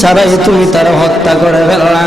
ছাড়াই তুমি তার হত্যা করে ফেললা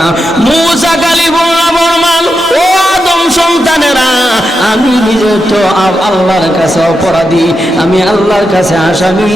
মুসা কালী বললা বর্মান, ও আদম সন্তানেরা, আমি নিজে তো আল্লাহর কাছে অপরাধী, আমি আল্লাহর কাছে আসামি,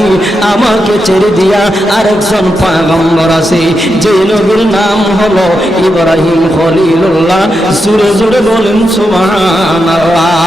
আমাকে ছেড়ে দিয়া আরেকজন পাগম্বর আছে যে নবীর নাম হলো ইব্রাহিম খলিলুল্লাহ। জুড়ে জুড়ে বলেন, সুবহানাল্লাহ।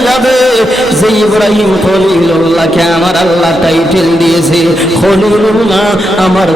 যাবে যে ইব্রাহিম খলিলুল্লাহকে আমার আল্লাহ টাইটেল দিয়েছে, খলিলুল্লাহ আমার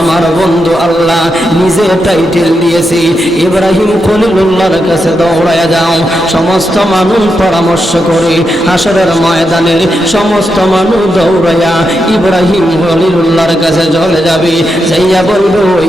আমার বন্ধু আল্লাহ নিজে টাইটেল দিয়েছে। ইব্রাহিম খলিলুল্লাহর কাছে দৌড়াইয়া যাও। সমস্ত মানুষ পরামর্শ করে হাসরের ময়দানের সমস্ত মানুষ দৌড়াইয়া ইব্রাহিম খলিলুল্লাহর কাছে চলে যাবে। যাইয়া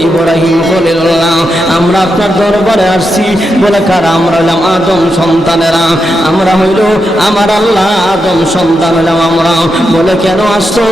ইব্রাহিম খলিলুল্লাহ, আমরা আপনার দরবারে আসছি। বলে আমরা আদম সন্তানেরা। আমরা হইল, আমার আল্লাহ, আদম সন্তান আমরা। বলে, কেন আসছো?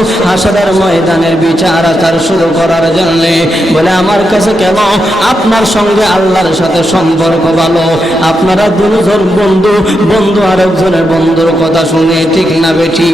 ময়দানের বিচার আচার শুরু করার জন্যে। বলে, আমার কাছে কেন? আপনার সঙ্গে আল্লাহর সাথে সম্পর্ক ভালো। আপনারা দুজন বন্ধু বন্ধু আরেকজনের বন্ধুর কথা শুনে, ঠিক না বেঠি?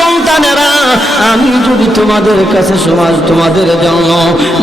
সন্তানেরা, আমি যদি তোমাদের কাছে সমাজ তোমাদের জন্য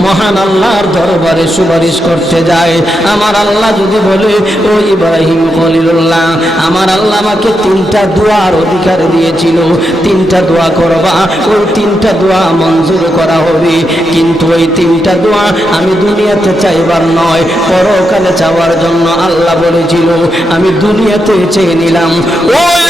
মহান আল্লাহর দরবারে সুপারিশ করতে যাই, আমার আল্লাহ যদি বলে, ও ইব্রাহিম খলিলুল্লাহ, আমার আল্লাহ আমাকে তিনটা দোয়ার অধিকার দিয়েছিল, তিনটা দোয়া করবা, ওই তিনটা দোয়া মঞ্জুর করা হবে। কিন্তু ওই তিনটা দোয়া আমি দুনিয়াতে চাইবার নয়, পরকালে চাওয়ার জন্য আল্লাহ বলেছিল, আমি দুনিয়াতে চেয়ে নিলাম। ওই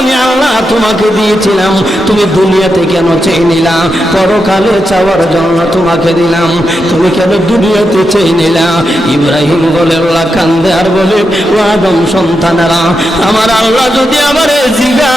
আমি আল্লাহ তোমাকে দিয়েছিলাম। তুমি দুনিয়াতে কেন চেয়ে নিলাম পরকালে চাওয়ার জন্য তোমাকে দিলাম। তুমি কেন দুনিয়াতে চেয়ে নিলাম ইব্রাহিম বলে, আল্লাহ কান্দে আর বলে, ও আদম সন্তানেরা, আমার আল্লাহ যদি আমার জিগা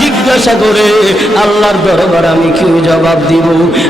জিজ্ঞাসা করে, আল্লাহর দরবার আমি কি জবাব দিব?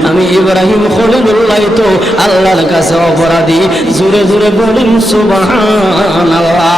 আমি ইব্রাহিম খলিলুল্লাহ তো আল্লাহর কাছে অপরাধী। জুড়ে জুড়ে বলেন, সুবহানাল্লাহ।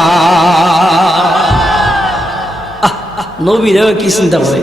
নবীরাও কি চিন্তা করে?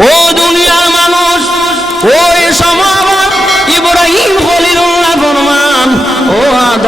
ও দুনিয়ার মানুষ ও সমাজ ইব্রাহিম ফরমান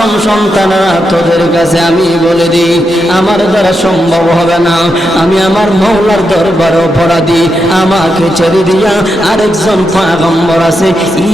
আদম সন্তানেরা তোদের কাছে আমি বলে দিই, আমার দ্বারা সম্ভব হবে না। আমি আমার মৌলার দরবার অপরাধী আমাকে ছেড়ে দিয়া আরেকজন পাগম্বর আছে,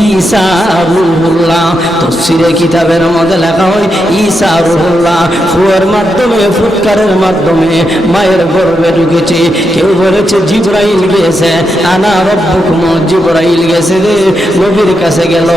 ঈসা রুহুল্লাহ। তফসিরে কিতাবের মধ্যে লেখা হয়, ঈসা রুহুল্লাহ। ফুয়ের মাধ্যমে, ফুৎকারের মাধ্যমে মায়ের গর্ভে ঢুকেছে। কেউ বলেছে, জিব্রাইল গেছে। আনা রব্বুকুম, জিব্রাইল গেছে রে। নবীর কাছে গেল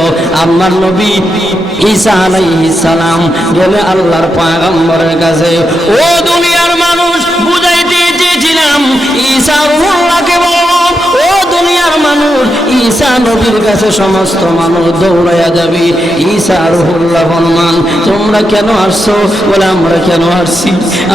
আমার নবী ঈসা আলাইহিস সালাম গেলে আল্লাহর পয়গম্বরের কাছে ও দুনিয়ার মানুষ বুঝাইতে চেয়েছিলাম ঈসা ঈসা নবীর কাছে সমস্ত মানুষ দৌড়াইয়া যাবে। ঈসা রুহুল্লাহ হনুমান, তোমরা কেন আসছো? বলে, আমরা কেন আসছি?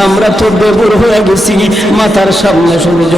আমরা তো বেবুর হয়ে গেছি, মাথার সামনে সূর্য।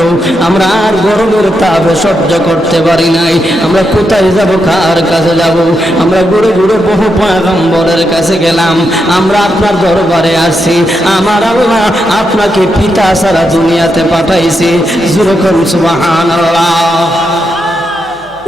আমরা আর গরমের তাপে সহ্য করতে পারি নাই। আমরা কোথায় যাব, কার কাছে যাব? আমরা ঘুরে ঘুরে বহু পয়গম্বরের কাছে গেলাম। আমরা আপনার দরবারে আসছি। আমার আল্লাহ আপনাকে পিতা সারা দুনিয়াতে পাঠাইছে। যেরকম সুবহানাল্লাহ।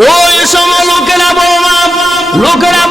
ওই সময় লোকেরা বলবা লোকেরা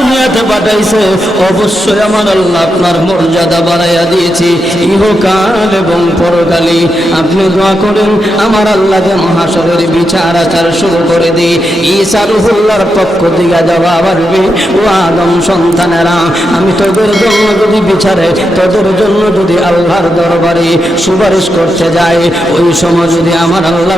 দুনিয়াতে পাঠাইছে। অবশ্যই আমার আল্লাহ আপনার মর্যাদা বাড়াইয়া দিয়েছে। ইহকাল এবং পরকালে আপনি দোয়া করেন, আমার আল্লাহ যেন হাসরের বিচার আচার শুরু করে দিই ইসারুল্লাহর পক্ষ থেকে জবাব আসবে, ও আদম সন্তানেরা, আমি তোদের জন্য যদি বিচারে, তোদের জন্য যদি আল্লাহর দরবারে সুপারিশ করতে যায় ওই সময় যদি আমার আল্লাহ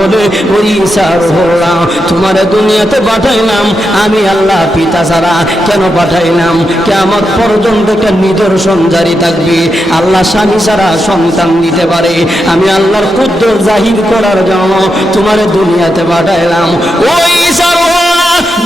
বলে ওই ইসারুল্লাহ তোমার দুনিয়াতে পাঠাইলাম, আমি আল্লাহ পিতা ছাড়া কেন পাঠাইলাম কেমন পর্যন্ত একটা নিদর্শন জারি থাকবে। আল্লাহ স্বামী ছাড়া সন্তান নিতে পারে। আমি আল্লাহর কুদ্র জাহির করার জন্য তোমার দুনিয়াতে পাঠাইলাম। ওই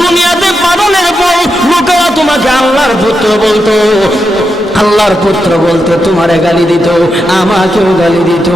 দুনিয়াতে পাঠানোর পর লোকেরা তোমাকে আল্লাহর পুত্র বলতো। আল্লাহর পুত্র বলতে তোমারে গালি দিত, আমাকেও গালি দিত।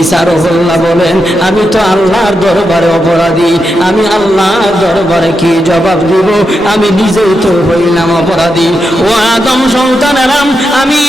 ঈসা হল্লা বলেন, আমি তো আল্লাহর দরবারে অপরাধী, আমি আল্লাহর দরবারে কি জবাব দিব? আমি নিজেই তো হইলাম অপরাধী। ও আদম সন্তানেরাম, আমি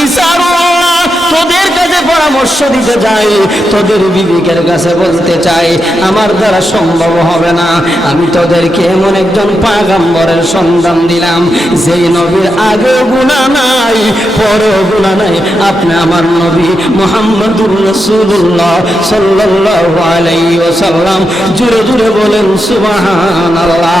ঈসা রহুল্লাহ পরামর্শ দিতে যাই তোদের বিবেকের কাছে বলতে চাই, আমার দ্বারা সম্ভব হবে না। আমি তোদেরকে এমন একজন পাগাম্বরের সন্ধান দিলাম, যেই নবীর আগে গুণা নাই, পরেও গুণা নাই। আপনি আমার নবী মোহাম্মদুর রসুল্লাহ সাল্লাল্লাহু আলাইহি ওয়াসাল্লাম। জুড়ে জুড়ে বলেন, সুবহানাল্লাহ।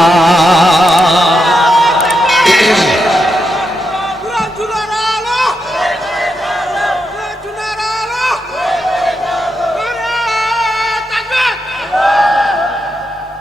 Ulan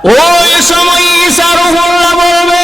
ওই সময় বলবে,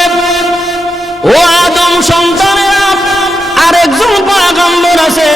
ও আদম সন্তানেরা, আরেকজন পাগম্বর আছে।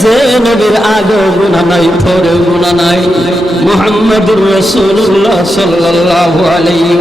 যে নবীর আগে গুণা নাই, পরে গুণা নাই। মুহাম্মদুর রাসূলুল্লাহ সাল্লাল্লাহু আলাইহি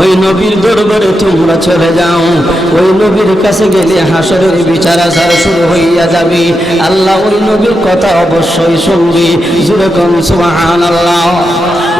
ওই নবীর দরবারে তোমরা চলে যাও। ওই নবীর কাছে গেলে হাসরের বিচার আচার শুরু হইয়া যাবে। আল্লাহ ওই নবীর কথা অবশ্যই শুনবি। জুড়ে কম সুবহানাল্লাহ।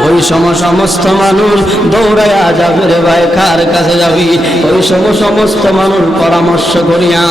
ওই সম সমস্ত মানুষ দৌড়াইয়া যাবে রে ভাই, কার কাছে যাবি? ওই সম সমস্ত মানুষ পরামর্শ করিয়া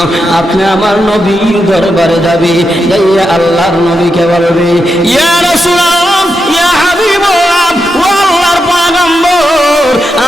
আপনি আমার নবীর দরবারে যাবি। যাইয়া আল্লাহর নবীকে বলবি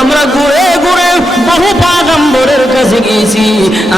আমরা ঘুরে ঘুরে বহু পাগম্বরের কাছে গিয়েছি,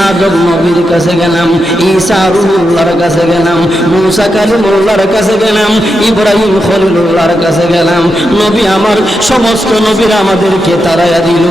আদম নবীর কাছে গেলাম, ঈসা রুহুল্লাহর কাছে গেলাম, মুসা কালিমুল্লাহর কাছে গেলাম, ইব্রাহিম খলিলুল্লাহর কাছে গেলাম। নবী আমার, সমস্ত নবীর আমাদেরকে তারাইয়া দিল।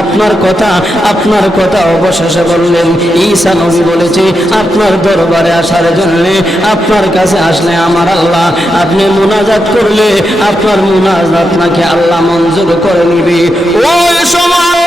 আপনার কথা আপনার কথা অবশেষে বললেন, ঈসা নবী বলেছে, আপনার দরবারে আসার জন্য আপনার কাছে আসলে আমার আল্লাহ। আপনি মুনাজাত করলে আপনার মুনাজাত নাকি আল্লাহ মঞ্জুর করে নিবে। ওই সময়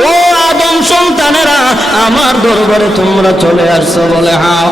বলুন ও আদম সন্তানেরা আমার দরবারে তোমরা চলে আসছো বলে হ্যাঁ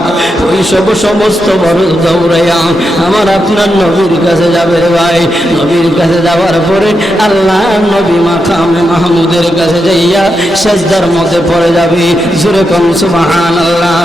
ওই সব সমস্ত বড় দৌড়াইয়া আমার আপনার নবীর কাছে যাবে ভাই। নবীর কাছে যাওয়ার পরে আল্লাহ নবী মাকামে মাহমুদের কাছে যাইয়া সেজদার মধ্যে পড়ে যাবে। জুরে কম সুবহান আল্লাহ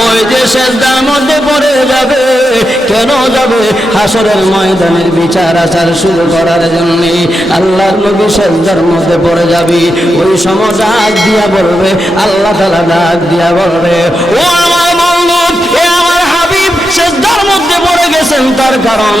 ওই যে সেজদার মধ্যে পড়ে যাবে, কেন যাবে? হাসরের ময়দানের বিচার আচার শুরু করার জন্য আল্লাহর নবী সেজদার মধ্যে পড়ে যাবে। ওই সময় দিয়া বলবে, আল্লাহ তালা ডাক দিয়া বলবে, ও আমার বন্ধু এ আমার হাবিব সেজদার মধ্যে পড়ে গেছেন তার কারণ,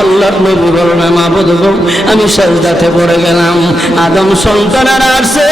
আল্লাহর নবী বলবে মা বলব আমি সেজদাতে পড়ে গেলাম, আদম সন্তানের আসছে,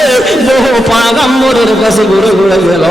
বহু পাগাম্বরের কাছে ঘুরে ঘুরে গেল,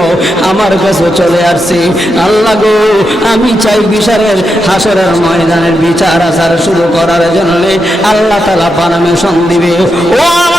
আমার কাছে চলে আসছে, আল্লাহ গো, আমি চাই বিচারের, হাসরের ময়দানের বিচার আচার শুরু করার জন্য, আল্লাহ তালা পারমিশন দিবে, ও আমার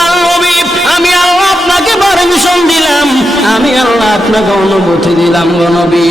আল্লাহ আপনাকে পারমিশন দিলাম আমি আল্লাহ আপনাকে অনুভূতি দিলাম গো নবী।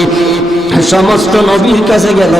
সমস্ত নবীর কাছে গেল।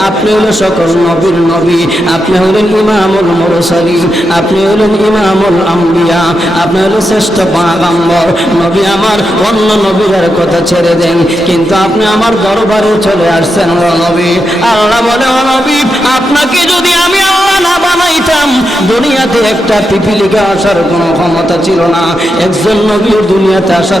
আপনি হলো সকল নবীর নবী। আপনি হলেন ইমামুল মুরসালিন। আপনি হলেন ইমামুল আম্বিয়া। আপনি হলো শ্রেষ্ঠ পাগাম্বর নবী আমার অন্য নবীদের কথা ছেড়ে দেন। কিন্তু আপনি আমার দরবারে চলে আসছেন নবী। আল্লাহ বলে নবী, আপনাকে যদি আমি আল্লাহ না বানাইতাম, দুনিয়াতে একটা পিপিলিকা আসার কোনো ক্ষমতা ছিল না। একজন নবীর দুনিয়াতে আসার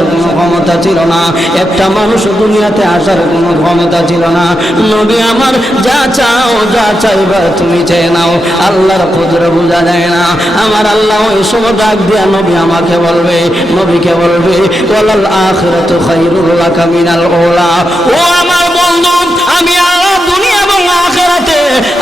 কোনো ক্ষমতা ছিল না। একটা মানুষ দুনিয়াতে আসার কোনো ক্ষমতা ছিল না। নবী আমার, যা চাও, যা চাইবা, তুমি চেয়ে নাও। আল্লাহর খুদ্র বোঝা যায় না। আমার আল্লাহ ওই সময় ডাক দিয়া নবী আমাকে বলবে, নবীকে বলবে কলাল আখিরাতু খায়রুল লাকা মিনাল ওলা ও আমার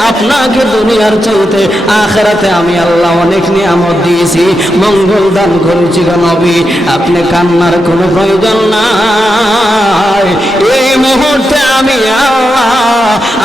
আপনাকে দুনিয়ার চাইতে আখেরাতে আমি আল্লাহ অনেক নিয়ামত দিয়েছি। মঙ্গল দান করেছি নবী। আপনি কান্নার কোনো প্রয়োজন নাই। এই মুহূর্তে আমি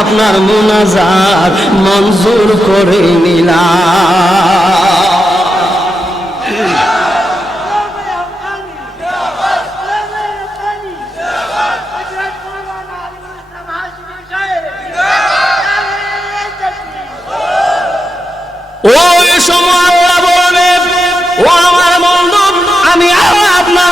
আপনার মোনাজার মঞ্জুর করে নিলাম।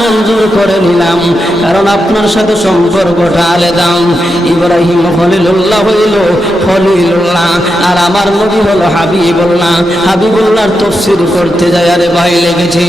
মঞ্জুর করে নিলাম। কারণ আপনার সাথে সম্পর্কটা আলাদা। ইব্রাহিম খলিলুল্লাহ হইল খলিলুল্লাহ, আর আমার নবী হলো হাবিবুল্লাহ। হাবিবুল্লাহর তফসির করতে যায়, আরে ভাই লেগেছি।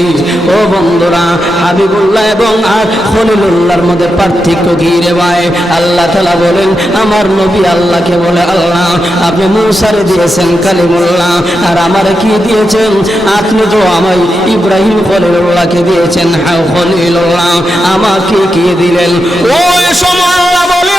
ও বন্ধুরা, হাবিবুল্লাহ এবং আর খলিলুল্লাহর মধ্যে পার্থক্য কি রে ভাই? আল্লাহ তালা বলেন, আমার নবী আল্লাহকে বলে, আল্লাহ, আপনি মুসারে দিয়েছেন কালিমুল্লাহ, আর আমার কি দিয়েছেন? আপনি তো আমায় ইব্রাহিম খলিলুল্লাহকে দিয়েছেন হ্যাঁ খলিলুল্লাহ আমাকে কি দিলেন? ওই সময় আল্লাহ বলে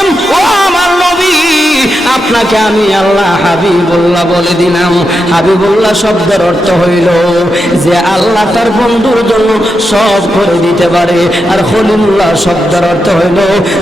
আপনাকে আমি আল্লাহ হাবিবুল্লাহ বলে দিলাম। হাবিবুল্লাহ শব্দের অর্থ হইল যে আল্লাহ তার বন্ধুর জন্য সব করে দিতে পারে। আর খলিলুল্লাহ শব্দের অর্থ হইল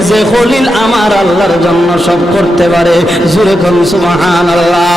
যে খলিল আমার আল্লাহর জন্য সব করতে পারে। জুরে কোন সুবহান আল্লাহ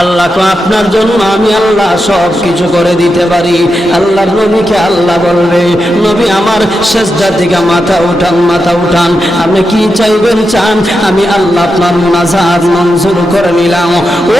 আল্লাহ তো আপনার জন্য আমি আল্লাহ সব কিছু করে দিতে পারি। আল্লাহর নবীকে আল্লাহ বলবে, নবী আমার শেষ থেকে মাথা উঠান মাথা উঠান। আপনি কি চাইবেন চান? আমি আল্লাহ আপনার মোনাজাত মঞ্জুর করে নিলাম।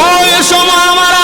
ওই সময় আমার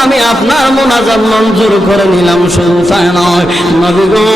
আমি আপনার মোনাজাত মঞ্জুর করে নিলাম শুধু নয়। নবী গো,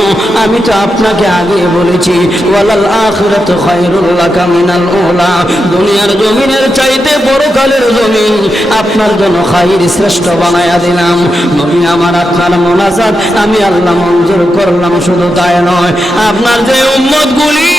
আমি তো আপনাকে আগে বলেছি, ওয়ালাল আখিরাতু খায়রুল লাকা মিনাল উলা। দুনিয়ার জমিনের চাইতে পরকালের জমিন আপনার জন্য খাইর শ্রেষ্ঠ বানায়া দিলাম। নবী, আমার আপনার মোনাজাত আমি আল্লাহ মঞ্জুর করলাম, শুধু তাই নয়। আপনার যে উম্মতগুলি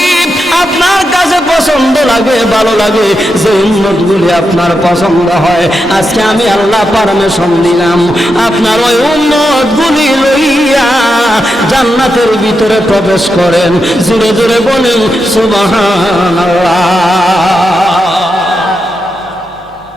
আপনার কাছে পছন্দ লাগে, ভালো লাগে, যে উন্নতগুলি আপনার পছন্দ হয়। আজকে আমি আল্লাহ পারমিশন দিলাম। আপনার ওই উন্নতগুলি লইয়া জান্নাতের ভিতরে প্রবেশ করেন। জুড়ে জুড়ে বলেন সুবহান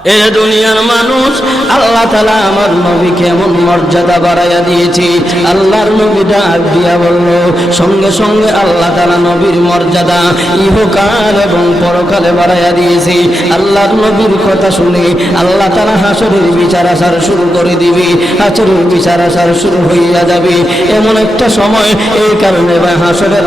দুনিয়ার মানুষ, আল্লাহ তালা আমার নবীকে এমন মর্যাদা বাড়াইয়া দিয়েছি। আল্লাহর নবী ডাক দিয়া বলল, সঙ্গে সঙ্গে আল্লাহ তালা নবীর মর্যাদা ইহকাল এবং পরকালে বাড়াইয়া দিয়েছি। আল্লাহর নবীর কথা শুনে আল্লাহ তালা হাসরের বিচার আসার শুরু করে দিবি। হাসরের বিচার আসার শুরু হইয়া যাবে। এমন একটা সময়, এই কারণে বা হাসরের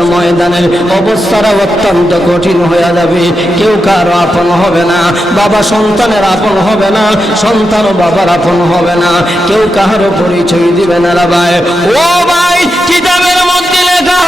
ময়দানের অবস্থাটা অত্যন্ত কঠিন হইয়া যাবে। কেউ কারও আপন হবে না। বাবা সন্তানের আপন হবে না, সন্তান বাবার আপন হবে না, কেউ কাহারও পরিচয় দিবে না রে ভাই। ও ভাই, কিতাবের মধ্যে লেখা,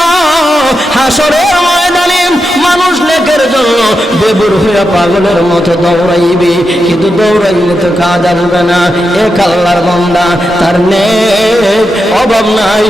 হাসরের ময়দানে মানুষ লেখের জন্য বেবুর হয়ে পাগলের মতো দৌড়াইবে, কিন্তু দৌড়াইলে তো কাজ আসবে না। এক আল্লাহর বন্দা, তার নেক অভাব নাই।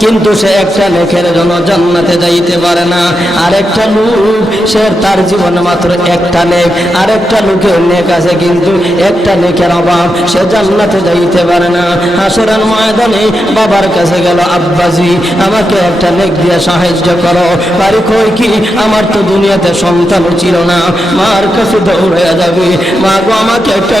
কিন্তু সে একটা লেখের জন্য জান্নাতে যাইতে পারে না। আর একটা লোক, সে তার জীবনে মাত্র একটা নেক। আর একটা লোকের নেক আছে কিন্তু একটা নেকের অভাব, সে জান্নাতে যাইতে পারে না। হাসরান ময়দানে বাবার কাছে গেল, আব্বাজি, আমাকে একটা নেক দিয়ে সাহায্য করো। বাড়ি কই কি? আমার তো দুনিয়াতে সন্তান ছিল না। মার কাছে দৌড়ে যাবে। মা গো, আমাকে একটা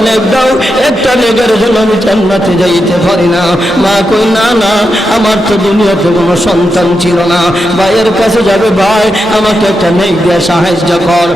লেখ দাও। একটা লেখের জন্য আমি জান্নাতে যাইতে পারি না। মা কই না না, আমার তো দুনিয়াতে কোনো সন্তান ছিল না। ভাইয়ের কাছে যাবে, ভাই, আমাকে একটা নেই দিয়ে সাহায্য কর।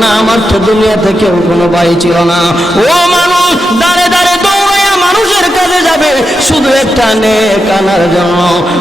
না আমার তো দুনিয়াতে কেউ কোনো ভাই ছিল না। ও মানুষ দাঁড়ে দাঁড়ে। মানুষের কাছে যাবে, শুধু একটা নেক আনার জন্য।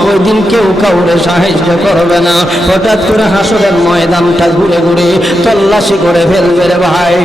ওই দিন কেউ কাউরে সাহায্য করবে না। হঠাৎ করে হাসরের ময়দানটা ঘুরে ঘুরে তল্লাশি করে ফেলবে রে ভাই।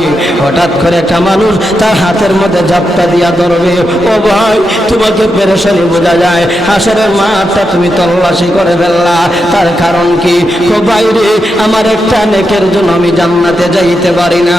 হঠাৎ করে একটা মানুষ তার হাতের মধ্যে জাপটা দিয়া ধরবে, ও ভাই, তোমাকে পেরেশানি বোঝা যায়। হাসরের মাঠটা তুমি তল্লাশি করে ফেললা। তার কারণ কি? ও বাইরে আমার একটা নেকের জন্য আমি জান্নাতে যাইতে পারি না।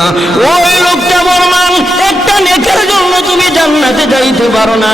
ওই লোকটা বললাম নেকের জন্য তুমি জান্নাতে যাইতে পারো না।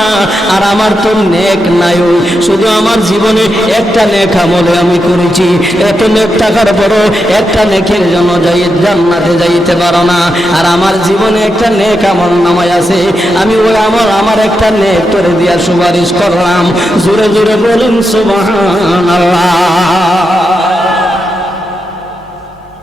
আর আমার তো নেক নাই। শুধু আমার জীবনে একটা নেক আমলে আমি করেছি। এত নেক টাকার বড় একটা নেকের জন্য যাই জান্নাতে যাইতে পারো না। আর আমার জীবনে একটা নেক আমল নামায় আছে। আমি ওই আমার আমার একটা নেক করে সুপারিশ করলাম। জোরে জোরে বলুন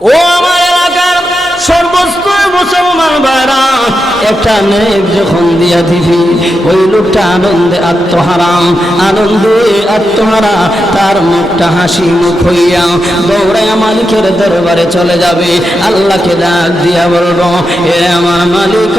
ও আমার এলাকার সর্বস্ত মুসলমান ভাইরা একটা নেক যখন দিয়া দিবি, ওই লোকটা আনন্দে আত্মহারাম আনন্দে আত্মহারা, তার মুখটা হাসি মুখ হইয়া দৌড়ায় মালিকের দরবারে চলে যাবে। আল্লাহকে ডাক দিয়া বলব এ আমার মালিক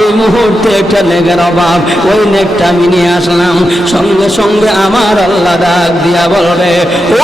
এই মুহূর্তে একটা নেগের অভাব, ওই নেকটা আমি নিয়ে আসলাম। সঙ্গে সঙ্গে আমার আল্লাহ ডাক দিয়া বলবে,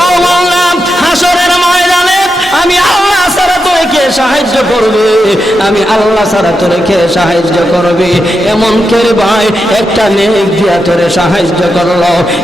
ও বললাম হাসরের ময়দানে আমি আল্লাহ কে সাহায্য করবে? আমি আল্লাহ ছাড়া তোরে কে সাহায্য করবে? এমন কে ভাই? একটা নেক দিয়া তোরে সাহায্য করল।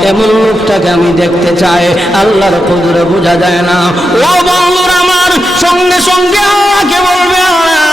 এমন লোকটাকে আমি দেখতে চাই। আল্লাহর কুদরে বোঝা যায় না। ও বন্ধুর আমার, সঙ্গে সঙ্গে আল্লাহকে বলবে আল্লাহ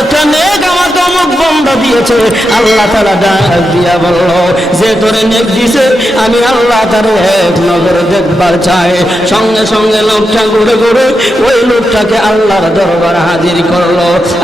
একটা নেক আমাকে অমুক বন্ধ দিয়েছে। আল্লাহ তালা ডাক দিয়া বলল, যে তোরে নেক দিছে, আমি আল্লাহ তার এক নজরে দেখবার চাই। সঙ্গে সঙ্গে লোকটা ঘুরে ঘুরে ওই লোকটাকে আল্লাহর দরবার হাজির করল।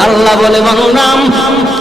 আল্লাহ বলে বাংলাম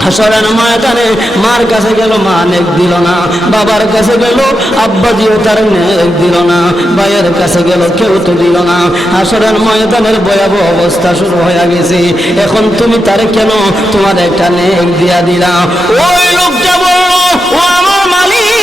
হাসরের ময়দানে মার কাছে গেল, মা নেক দিল না। বাবার কাছে গেল, আব্বাজিও তার নেক দিল না। ভাইয়ের কাছে গেল, কেউ তো দিল না। হাসরের ময়দানের ভয়াবহ অবস্থা শুরু হয়ে গেছে। এখন তুমি তারে কেন তোমার একটা নেক দিয়া দিলাম। ওই লোকটা বলল ও আমার মালিক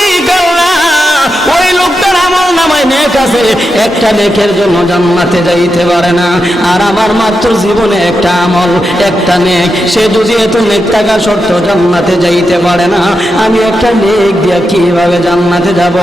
নামায় নেক আছে, একটা নেকের জন্য জান্নাতে যাইতে পারে না। আর আমার মাত্র জীবনে একটা আমল, একটা নেক। সে যদি এত নেক থাকা সত্ত্বেও জান্নাতে যাইতে পারে না, আমি একটা নেক দিয়া কীভাবে জান্নাতে যাব?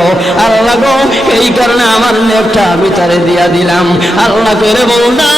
আল্লাহ গো, এই কারণে আমার নেকটা আমি তারে দিয়া দিলাম। আল্লাহ করে বলনা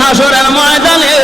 হাসরের ময়দানে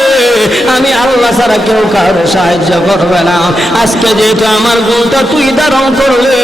আমি আল্লাহ ছাড়া কেউ কারও সাহায্য করবে না। আজকে যেহেতু আমার গুণটা তুই ধারণ করলে,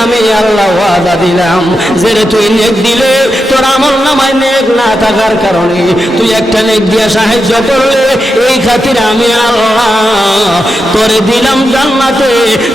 আমি আল্লাহ ওয়াদা দিলাম। যে তুই নেক দিলে তোর আমল নামায় নেক না থাকার কারণে তুই একটা নেক দিয়া সাহায্য করলে এই খাতির আমি আল্লাহ। তোরে দিলাম জান্নাতে,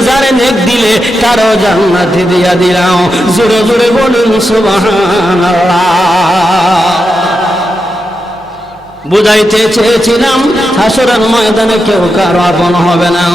যারে নেক দিলে তারও জান্নাতে দিয়া দিলাম। জোরে জোরে বলুন সুবহানাল্লাহ। বুঝাইতে চেয়েছিলাম, হাসরের ময়দানে কেউ কারও আপন হবে না।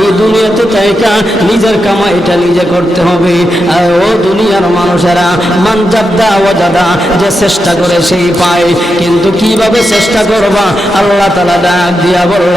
এই দুনিয়াতে তাইকা নিজের কামাইটা নিজে করতে হবে। আর ও দুনিয়ার মানুষেরা মানজাদ্দা ওয়াজাদা যে চেষ্টা করে সেই পায়। কিন্তু কীভাবে চেষ্টা করবা? আল্লাহ তালা ডাক দিয়া বলল,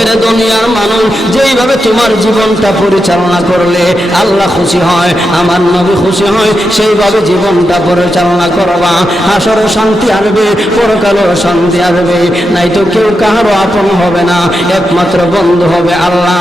এর দুনিয়ার মানুষ, যেইভাবে তোমার জীবনটা পরিচালনা করলে আল্লাহ খুশি হয়, আমার নবী খুশি হয়, সেইভাবে জীবনটা পরিচালনা করবা। হাসরও শান্তি আনবে পরকালও শান্তি আনবে নাই তো কেউ কাহারও আপন হবে না, একমাত্র বন্ধু হবে আল্লাহ।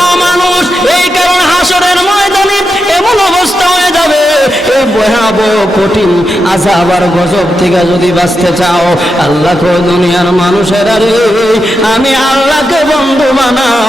ও মানুষ, এই কারণ হাসরের ময়দানে এমন অবস্থা হয়ে যাবে এই কঠিন আজাব আর গজব থেকে যদি বাঁচতে চাও, আল্লাহ দুনিয়ার মানুষের আরে আমি আল্লাহকে বন্ধু বানাও।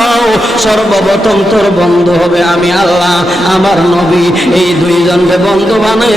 সর্বপ্রথম তোর বন্ধু হবে আমি আল্লাহ, আমার নবী। এই দুইজনকে বন্ধু বানাই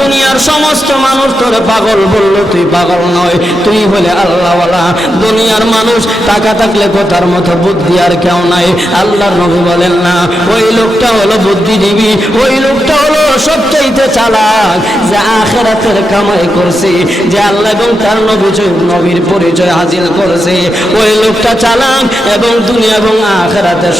দুনিয়ার সমস্ত মানুষ তোর পাগল বলল, তুই পাগল নয়, তুই হলে আল্লাহওয়ালা। দুনিয়ার মানুষ টাকা থাকলে কথার মতো বুদ্ধি আর কেউ নাই। আল্লাহর নবী বলেন না, ওই লোকটা হলো বুদ্ধিজীবী, ওই লোকটা হলো সবচাইতে চালাক, যে আখেরাতের কামাই করছে, যে আল্লাহ এবং তার নবী নবীর পরিচয় হাসিল করেছে, ওই লোকটা চালাক এবং দুনিয়া এবং আখেরাতে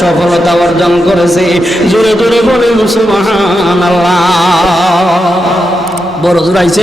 সফলতা অর্জন করেছে। জোরে জোরে বলে মুসলমান বড় জোরাইছে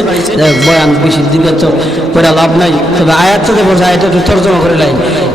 বয়ান বেশি দিকে তো করে লাভ নাই। তবে আয়াত থেকে বসে আয়াত একটু তর্জমা করে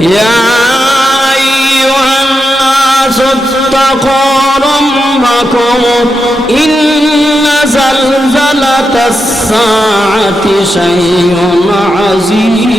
ইয়া জালজালাতাস সাআতি শাইউন আযীম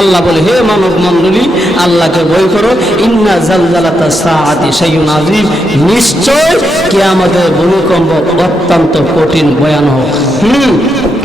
আল্লাহ বলে, হে মানব মণ্ডলী, আল্লাহকে ভয় করো। ইন্না জালজালাতা সাআতি শাইউন আযীম। নিশ্চয় কিয়ামতের ভূমিকম্প অত্যন্ত কঠিন, ভয়ানক। হুম,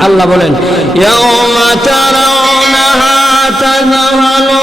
আল্লাহ বলেন, ইয়াউমা তারাউনাহা তাযহালু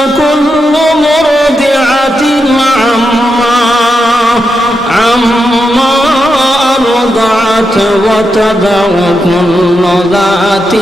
أرضعت وتضع كل ذات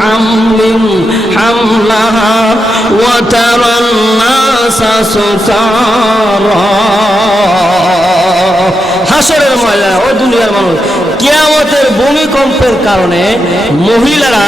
حمل حملها وترى الناس سكارى হাসরের ময়লা ও দুনিয়ার মানুষ কিয়ামতের ভূমিকম্পের কারণে মহিলারা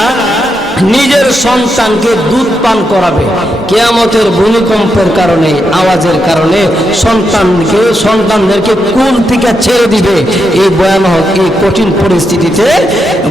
নিজের সন্তানকে দুধ পান করাবে। কেয়ামতের ভূমিকম্পের কারণে, আওয়াজের কারণে সন্তানকে, সন্তানদেরকে কুল থেকে ছেড়ে দিবে। এই ভয়ানক, এই কঠিন পরিস্থিতিতে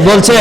বলছে,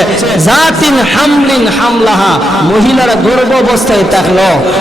জাতিন হামলিন হামলাহা, মহিলারা গর্ভ অবস্থায় থাকল।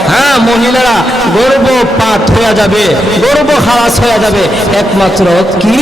হ্যাঁ মহিলারা গর্ভপাত হয়ে যাবে গর্ভ খালাস হয়ে যাবে। একমাত্র কি?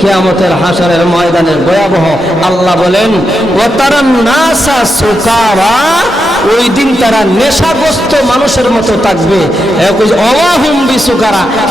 কেয়ামতের হাসারের ময়দানের ভয়াবহ আল্লাহ বলেন ও তারা নাসা সুকারা ওই দিন তারা নেশাগ্রস্ত মানুষের মতো থাকবে।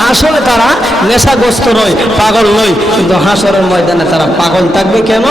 আসলে তারা নেশাগ্রস্ত নয়, পাগল নয়। কিন্তু হাসরের ময়দানে তারা পাগল থাকবে কেন?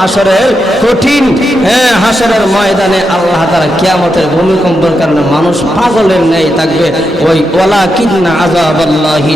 হাসরের কঠিন। হ্যাঁ হাসরের ময়দানে আল্লাহ তারা কিয়ামতের ভূমিকম্পের কারণে মানুষ পাগলের নেই থাকবে। ওই ওলা কিন্না আজাব আল্লাহি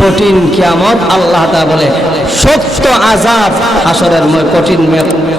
কঠিন কিয়ামত আল্লাহ তাআলা বলে, শক্ত আজাব হাসরের কঠিন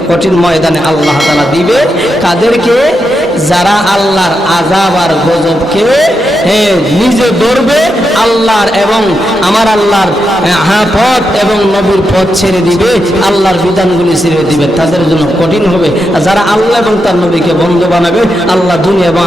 কঠিন ময়দানে আল্লাহ তারা দিবে। কাদেরকে? যারা আল্লাহর আজাব আর গজবকে নিজে আল্লাহর এবং আমার আল্লাহর হ্যাঁ পথ এবং নবীর পথ ছেড়ে দিবে, আল্লাহর বিধানগুলি ছেড়ে দিবে। তাদের জন্য কঠিন হবে। আর যারা আল্লাহ এবং তার নবীকে বন্ধ বানাবে, আল্লাহ দুনিয়া এবং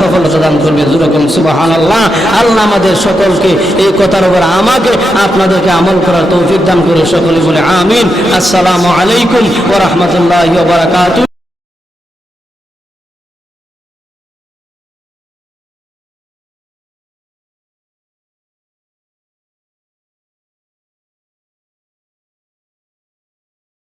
সফলতা দান করবে। যেরকম সুবাহান আল্লাহ আল্লাহ আমাদের সকলকে এই কথার উপর আমাকে আপনাদেরকে আমল করার তৌফিক দান করে সকলে বলে আমিন। আসসালামু আলাইকুম ওয়া রাহমাতুল্লাহি ওয়া বারাকাতুহু।